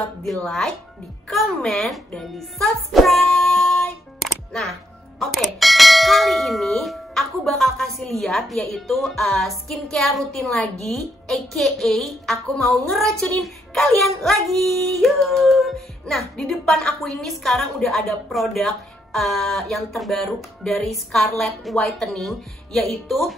buat di like, di komen, dan di subscribe Nah, oke, okay. kali ini aku bakal kasih lihat yaitu uh, skincare rutin lagi aka aku mau ngeracunin kalian lagi Yuh. Nah, di depan aku ini sekarang udah ada produk uh, yang terbaru dari Scarlett Whitening yaitu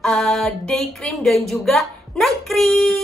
uh, day cream dan juga night cream.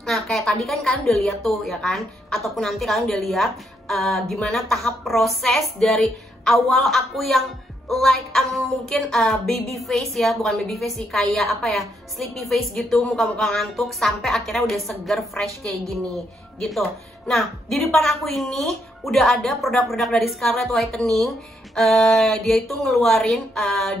Nah kayak tadi kan kalian udah lihat tuh ya kan, ataupun nanti kalian udah lihat uh, gimana tahap proses dari awal aku yang like um, mungkin uh, baby face ya. Bukan baby face sih kayak apa ya? Sleepy face gitu muka-muka ngantuk sampai akhirnya udah seger fresh kayak gini gitu. Nah di depan aku ini udah ada produk-produk dari Scarlett Whitening. Uh, dia itu ngeluarin uh,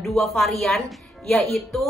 dua varian yaitu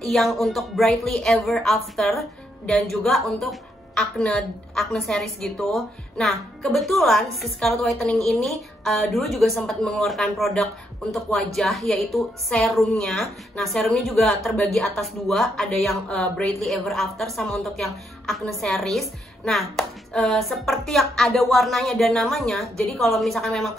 yang untuk Brightly Ever After dan juga untuk acne acne series gitu. Nah, kebetulan si Scarlett Whitening ini uh, dulu juga sempat mengeluarkan produk untuk wajah yaitu serumnya. Nah, serumnya juga terbagi atas dua, ada yang uh, Brightly Ever After sama untuk yang acne series. Nah, uh, seperti yang ada warnanya dan namanya. Jadi kalau misalkan memang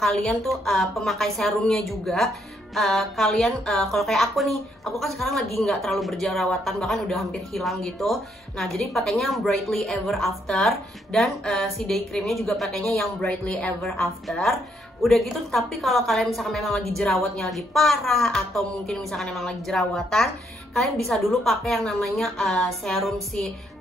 kalian tuh uh, pemakai serumnya juga uh, kalian uh, kalau kayak aku nih aku kan sekarang lagi nggak terlalu berjerawatan bahkan udah hampir hilang gitu. Nah jadi pakainya yang brightly ever after dan uh, si day creamnya juga pakainya yang brightly ever after. Udah gitu tapi kalau kalian misalkan memang lagi jerawatnya lagi parah atau mungkin misalkan memang lagi jerawatan kalian bisa dulu pakai yang namanya uh, serum si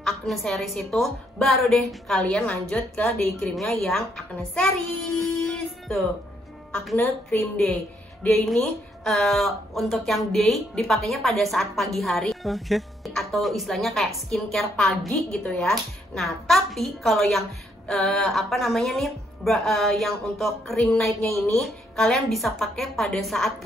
acne series itu. Baru deh kalian lanjut ke day creamnya yang acne series. Tuh acne cream day dia ini uh, untuk yang day dipakainya pada saat pagi hari. Oke. Okay. Atau istilahnya kayak skincare pagi gitu ya. Nah, tapi kalau yang uh, apa namanya nih uh, yang untuk cream nightnya ini kalian bisa pakai pada saat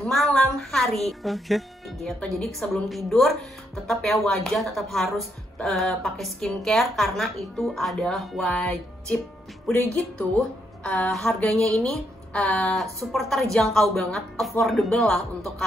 malam hari. Oke. Okay. Gitu. Jadi sebelum tidur tetap ya wajah tetap harus uh, pakai skincare karena itu adalah wajib. Udah gitu uh, harganya ini uh, super terjangkau banget, affordable lah untuk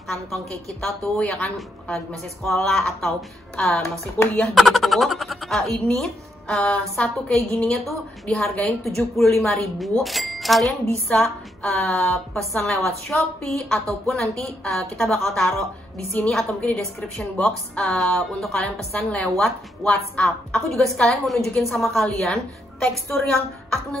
kantong kayak kita tuh ya kan lagi masih sekolah atau uh, masih kuliah gitu. Uh, ini uh, satu kayak gininya tuh dihargain 75.000 kalian bisa uh, pesan lewat Shopee ataupun nanti uh, kita bakal taruh di sini atau mungkin di description box uh, untuk kalian pesan lewat WhatsApp. Aku juga sekalian mau nunjukin sama kalian tekstur yang acne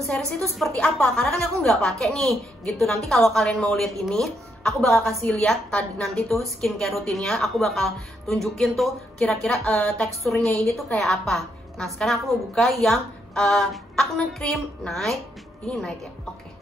series itu seperti apa? Karena kan aku nggak pakai nih gitu. Nanti kalau kalian mau lihat ini aku bakal kasih lihat tadi nanti tuh skincare rutinnya. Aku bakal tunjukin tuh kira-kira uh, teksturnya ini tuh kayak apa. Nah sekarang aku mau buka yang uh, acne cream night. Ini night ya? Oke. Okay.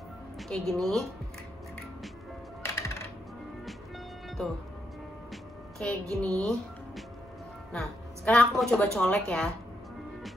kayak gini. Tuh. Kayak gini. Nah sekarang aku mau coba colek ya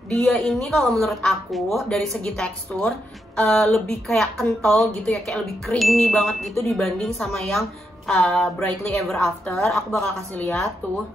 dia ini kalau menurut aku dari segi tekstur uh, lebih kayak kental gitu ya kayak lebih creamy banget gitu dibanding sama yang uh, brightly ever after. Aku bakal kasih lihat tuh.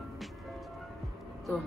Tuh.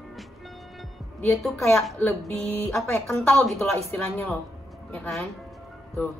Dia tuh kayak lebih apa ya kental gitulah istilahnya loh ya kan? Tuh.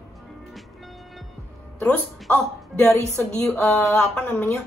Terus oh dari segi uh, apa namanya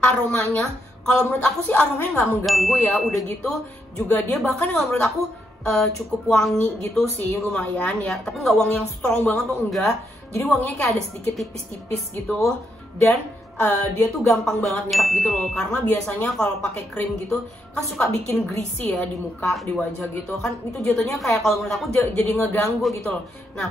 aromanya. Kalau menurut aku sih aromanya nggak mengganggu ya udah gitu juga dia bahkan kalau menurut aku uh, cukup wangi gitu sih lumayan ya. Tapi nggak wangi yang strong banget tuh enggak. Jadi wanginya kayak ada sedikit tipis-tipis gitu. Dan uh, dia tuh gampang banget nyerap gitu loh. Karena biasanya kalau pakai krim gitu kan suka bikin greasy ya di muka di wajah gitu. Kan itu jatuhnya kayak kalau menurut aku jadi ngeganggu gitu loh. Nah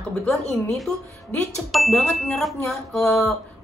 kebetulan ini tuh dia cepet banget nyerapnya ke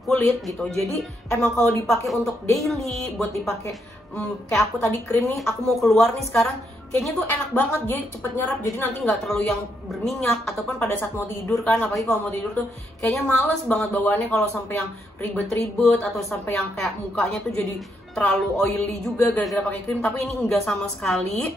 kulit gitu. Jadi emang kalau dipakai untuk daily buat dipakai hmm, kayak aku tadi krim nih aku mau keluar nih sekarang. Kayaknya tuh enak banget jadi cepet nyerap jadi nanti nggak terlalu yang berminyak ataupun pada saat mau tidur kan apalagi kalau mau tidur tuh kayaknya males banget bawaannya kalau sampai yang ribet-ribet atau sampai yang kayak mukanya tuh jadi terlalu oily juga gara-gara pakai krim. Tapi ini enggak sama sekali.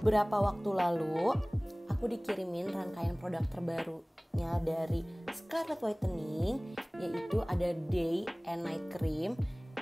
Berapa waktu lalu aku dikirimin rangkaian produk terbarunya dari Scarlett Whitening yaitu ada day and night cream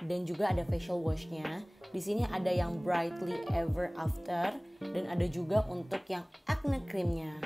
dan juga ada facial washnya. Di sini ada yang brightly ever after dan ada juga untuk yang acne creamnya.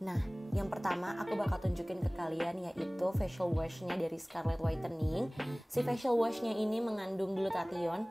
Nah, yang pertama aku bakal tunjukin ke kalian yaitu facial washnya dari Scarlett Whitening. Si facial washnya ini mengandung glutathione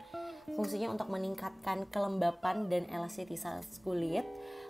fungsinya untuk meningkatkan kelembapan dan elastisitas kulit.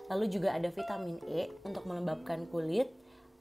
Lalu juga ada vitamin E untuk melembabkan kulit.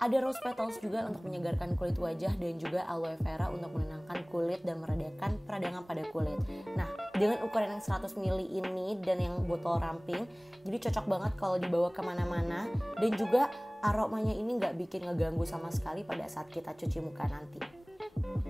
Ada rose petals juga untuk menyegarkan kulit wajah dan juga aloe vera untuk menenangkan kulit dan meredakan peradangan pada kulit. Nah, dengan ukuran yang 100 ml ini dan yang botol ramping, jadi cocok banget kalau dibawa ke mana-mana dan juga aromanya ini nggak bikin ngeganggu sama sekali pada saat kita cuci muka nanti.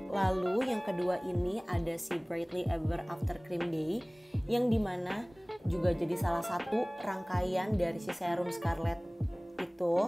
Lalu yang kedua ini ada si Brightly Ever After Cream Day yang di mana juga jadi salah satu rangkaian dari si serum Scarlett itu.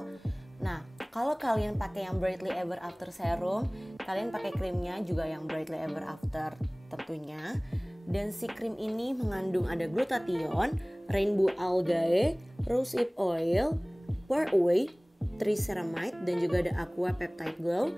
Nah, kalau kalian pakai yang Brightly Ever After Serum, kalian pakai krimnya juga yang Brightly Ever After tentunya. Dan si krim ini mengandung ada glutathione, rainbow algae, rosehip oil, pour away, triceramide dan juga ada aqua peptide glow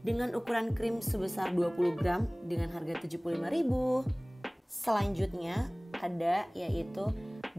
dengan ukuran krim sebesar 20 gram dengan harga 75.000. Selanjutnya ada yaitu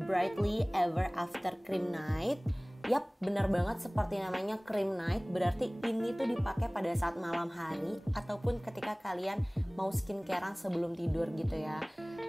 Brightly Ever After Cream Night Yap, benar banget seperti namanya cream night. Berarti ini tuh dipakai pada saat malam hari Ataupun ketika kalian mau skincarean sebelum tidur gitu ya.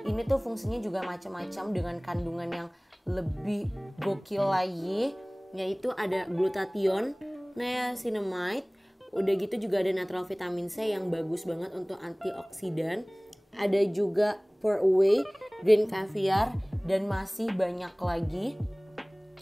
Ini tuh fungsinya juga macam-macam dengan kandungan yang lebih gokil lagi Yaitu ada glutathione, niacinamide Udah gitu juga ada natural vitamin C yang bagus banget untuk antioksidan. Ada juga pour away, green caviar, dan masih banyak lagi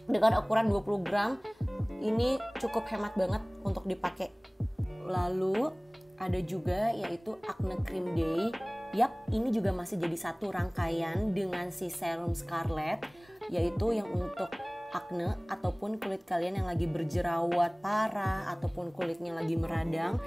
dengan ukuran 20 gram ini cukup hemat banget untuk dipakai. Lalu ada juga yaitu acne cream day. Yap, ini juga masih jadi satu rangkaian dengan si serum Scarlett yaitu yang untuk acne ataupun kulit kalian yang lagi berjerawat parah ataupun kulitnya lagi meradang.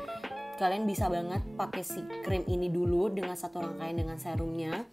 Kalian bisa banget pakai si krim ini dulu dengan satu rangkaian dengan serumnya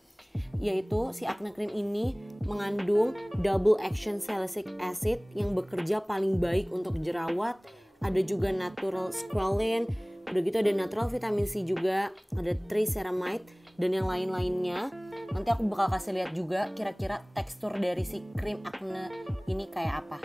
yaitu si acne cream ini mengandung double action salicylic acid yang bekerja paling baik untuk jerawat. Ada juga natural squalene udah gitu ada natural vitamin C juga ada triceramide dan yang lain-lainnya. Nanti aku bakal kasih lihat juga kira-kira tekstur dari si krim acne ini kayak apa.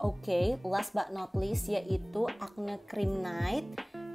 Oke okay, last but not least yaitu acne cream night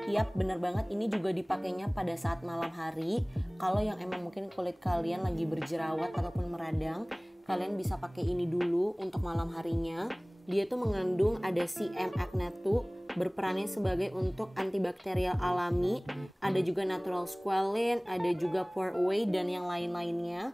Yap, bener banget. Ini juga dipakainya pada saat malam hari. Kalau yang emang mungkin kulit kalian lagi berjerawat ataupun meradang, kalian bisa pakai ini dulu untuk malam harinya. Dia tuh mengandung ada CM acnetu berperannya sebagai untuk antibakterial alami, ada juga natural squalene, ada juga pour away dan yang lain-lainnya.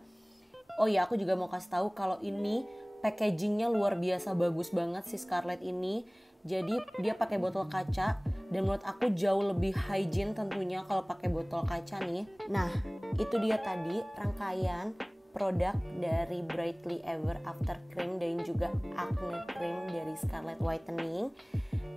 Oh ya, aku juga mau kasih tahu kalau ini packagingnya luar biasa bagus banget si Scarlett ini. Jadi dia pakai botol kaca dan menurut aku jauh lebih hygiene tentunya kalau pakai botol kaca nih. Nah, itu dia tadi rangkaian produk dari Brightly Ever After Cream dan juga Acne Cream dari Scarlett Whitening.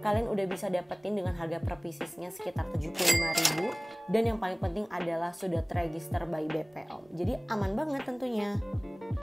Kalian udah bisa dapetin dengan harga per piecesnya sekitar 75.000 dan yang paling penting adalah sudah terregister by BPOM. Jadi aman banget tentunya.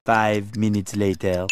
5 minutes later.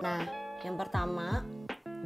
Nah, yang pertama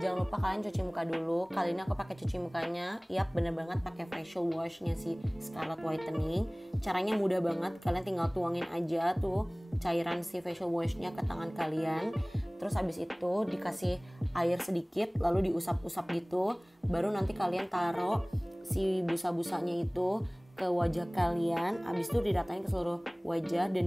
jangan lupa kalian cuci muka dulu. Kali ini aku pakai cuci mukanya. Yap bener banget pakai facial washnya si Scarlett Whitening. Caranya mudah banget. Kalian tinggal tuangin aja tuh cairan si facial washnya ke tangan kalian. Terus habis itu dikasih air sedikit lalu diusap-usap gitu. Baru nanti kalian taruh si busa-busanya itu ke wajah kalian. Habis itu diratain ke seluruh wajah dan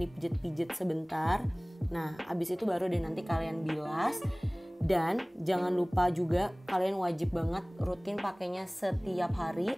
dipijit-pijit sebentar. Nah habis itu baru deh nanti kalian bilas dan jangan lupa juga kalian wajib banget rutin pakainya setiap hari.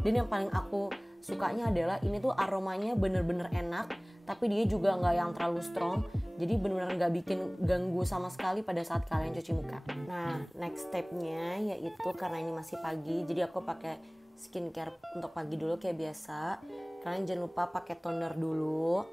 Dan yang paling aku sukanya adalah ini tuh aromanya bener-bener enak tapi dia juga nggak yang terlalu strong. Jadi bener-bener nggak bikin ganggu sama sekali pada saat kalian cuci muka. Nah next stepnya yaitu karena ini masih pagi jadi aku pakai skincare untuk pagi dulu kayak biasa. Kalian jangan lupa pakai toner dulu.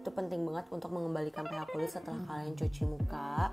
Itu penting banget untuk mengembalikan pH kulit setelah kalian cuci muka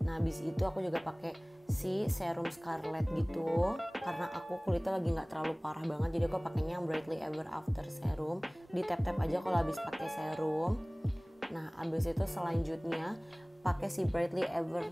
nah habis itu aku juga pakai si serum Scarlett gitu karena aku kulitnya lagi nggak terlalu parah banget jadi aku pakainya yang Brightly Ever After Serum. Di tap tap aja kalau habis pakai serum. Nah habis itu selanjutnya pakai si Brightly Ever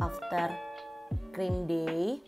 After Cream Day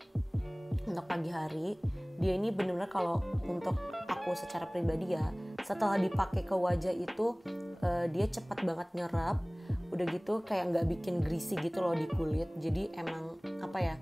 untuk pagi hari. Dia ini bener-bener kalau untuk aku secara pribadi ya setelah dipakai ke wajah itu uh, dia cepat banget nyerap udah gitu kayak nggak bikin greasy gitu loh di kulit. Jadi emang apa ya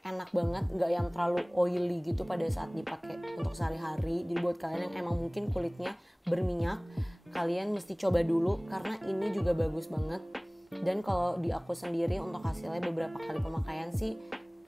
enak banget nggak yang terlalu oily gitu pada saat dipakai untuk sehari-hari. Jadi buat kalian yang emang mungkin kulitnya berminyak kalian mesti coba dulu karena ini juga bagus banget. Dan kalau di aku sendiri untuk hasilnya beberapa kali pemakaian sih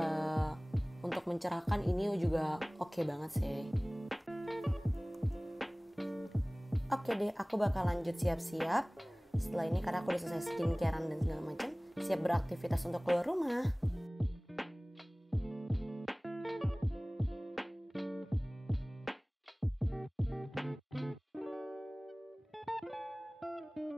uh, untuk mencerahkan ini juga oke okay banget sih. Oke deh aku bakal lanjut siap-siap setelah ini karena aku udah selesai skincarean dan segala macam siap beraktivitas untuk keluar rumah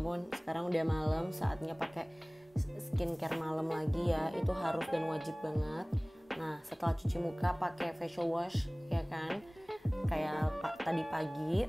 ampun, sekarang udah malam, saatnya pakai skincare malam lagi ya. Itu harus dan wajib banget. Nah, setelah cuci muka pakai facial wash ya kan. Kayak tadi pagi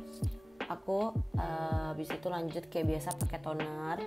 aku uh, habis itu lanjut kayak biasa pakai toner.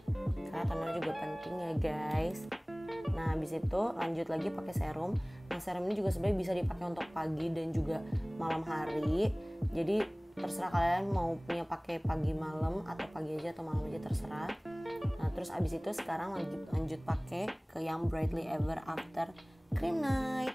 Karena toner juga penting ya, guys. Nah, habis itu lanjut lagi pakai serum. Nah, serum ini juga sebenarnya bisa dipakai untuk pagi dan juga malam hari. Jadi terserah kalian mau punya pakai pagi malam atau pagi aja atau malam aja terserah. Nah terus abis itu sekarang lanjut lanjut pakai ke yang brightly ever after cream night.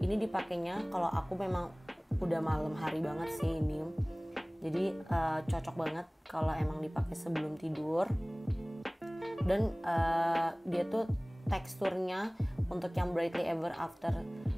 Ini dipakainya kalau aku memang udah malam hari banget sih ini. Jadi uh, cocok banget kalau emang dipakai sebelum tidur. Dan uh, dia tuh teksturnya untuk yang brightly ever after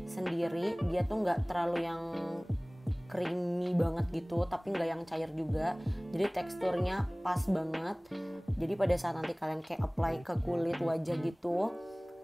sendiri dia tuh nggak terlalu yang creamy banget gitu tapi nggak yang cair juga. Jadi teksturnya pas banget. Jadi pada saat nanti kalian kayak apply ke kulit wajah gitu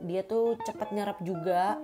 dia tuh cepet nyerap juga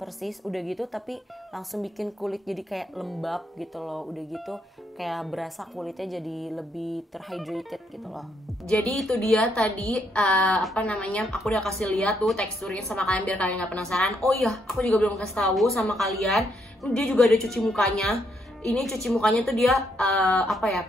persis udah gitu tapi langsung bikin kulit jadi kayak lembab gitu loh udah gitu. Kayak berasa kulitnya jadi lebih terhydrated gitu loh. Jadi itu dia tadi uh, apa namanya aku udah kasih lihat tuh teksturnya sama kalian biar kalian nggak penasaran. Oh iya aku juga belum kasih tahu sama kalian. Dia juga ada cuci mukanya ini cuci mukanya tuh dia uh, apa ya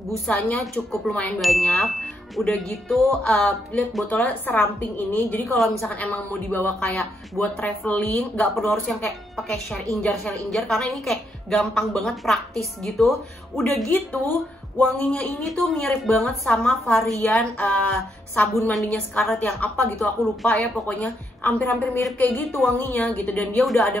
busanya cukup lumayan banyak. Udah gitu uh, lihat botolnya seramping ini. Jadi kalau misalkan emang mau dibawa kayak buat traveling nggak perlu harus yang kayak pakai share injar share injar. Karena ini kayak gampang banget praktis gitu. Udah gitu wanginya ini tuh mirip banget sama varian uh, sabun mandinya Scarlett yang apa gitu aku lupa ya pokoknya hampir-hampir mirip kayak gitu wanginya gitu. Dan dia udah ada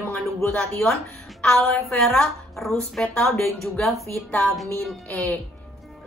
mengandung glutathione, aloe vera, rose petal dan juga vitamin E.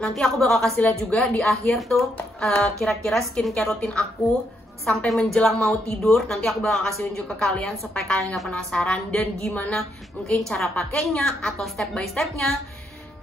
Nanti aku bakal kasih lihat juga di akhir tuh uh, kira-kira skincare rutin aku sampai menjelang mau tidur. Nanti aku bakal kasih unjuk ke kalian supaya kalian nggak penasaran dan gimana mungkin cara pakainya atau step by stepnya.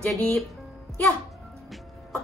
Jadi ya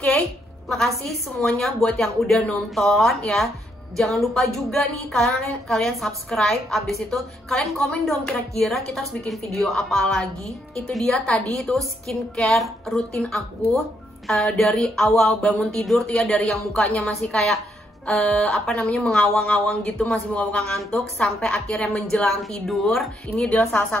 okay, makasih semuanya buat yang udah nonton ya. Jangan lupa juga nih kalian kalian subscribe abis itu kalian komen dong kira-kira kita harus bikin video apa lagi. Itu dia tadi itu skincare rutin aku uh, dari awal bangun tidur tuh ya dari yang mukanya masih kayak uh, apa namanya mengawang-awang gitu masih muka-muka ngantuk sampai akhirnya menjelang tidur. Ini adalah salah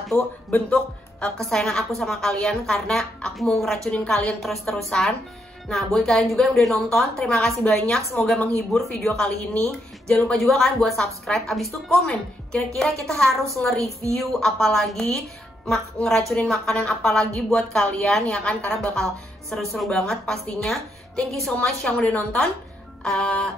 satu bentuk uh, kesayangan aku sama kalian karena aku mau ngeracunin kalian terus-terusan Nah, buat kalian juga yang udah nonton, terima kasih banyak. Semoga menghibur video kali ini. Jangan lupa juga kan buat subscribe, abis itu komen. Kira-kira kita harus nge-review apa lagi, mak ngeracunin makanan apa lagi buat kalian ya kan? Karena bakal seru-seru banget pastinya. Thank you so much yang udah nonton. Uh,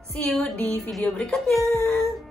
see you di video berikutnya.